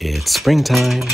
It's springtime,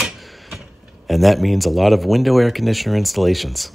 and that means a lot of window air conditioner installations.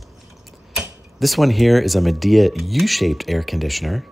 This one here is a Midea U-shaped air conditioner,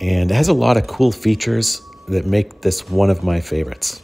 and it has a lot of cool features that make this one of my favorites.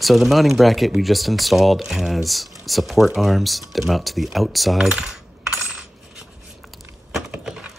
So the mounting bracket we just installed has support arms that mount to the outside.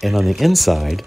And on the inside,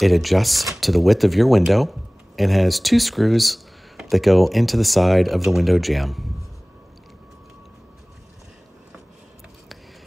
it adjusts to the width of your window and has two screws that go into the side of the window jamb.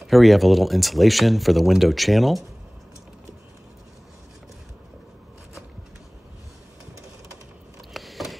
Here we have a little insulation for the window channel.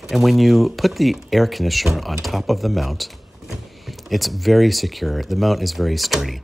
And when you put the air conditioner on top of the mount, it's very secure. The mount is very sturdy.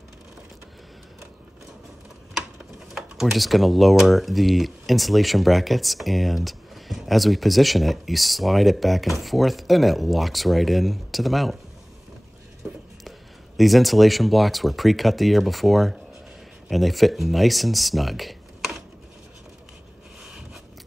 We're just going to lower the insulation brackets and as we position it, you slide it back and forth and it locks right in to the mount. These insulation blocks were pre-cut the year before and they fit nice and snug.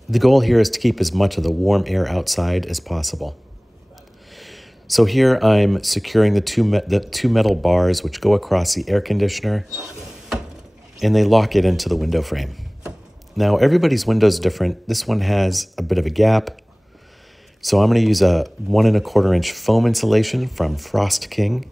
The goal here is to keep as much of the warm air outside as possible. So here I'm securing the two, the two metal bars which go across the air conditioner and they lock it into the window frame. Now everybody's window is different. This one has a bit of a gap. So I'm gonna use a one and a quarter inch foam insulation from Frost King.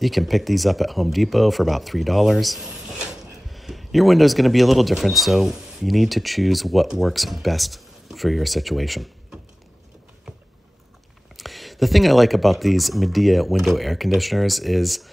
You can pick these up at Home Depot for about $3. Your window is gonna be a little different, so you need to choose what works best for your situation. The thing I like about these Midea window air conditioners is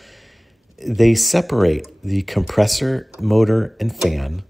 they separate the compressor, motor, and fan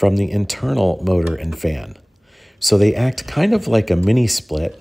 from the internal motor and fan. So they act kind of like a mini split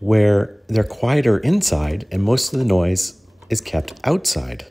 where they're quieter inside and most of the noise is kept outside.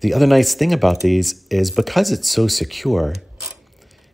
The other nice thing about these is because it's so secure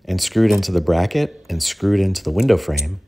and screwed into the bracket and screwed into the window frame,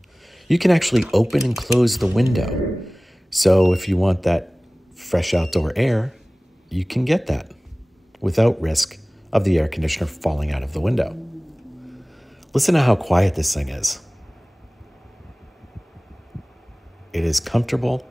you can actually open and close the window. So if you want that fresh outdoor air, you can get that without risk of the air conditioner falling out of the window. Listen to how quiet this thing is. It is comfortable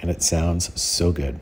and it sounds so good.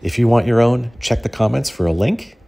If you want your own, check the comments for a link.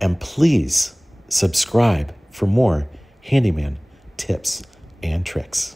And please subscribe for more handyman tips and tricks.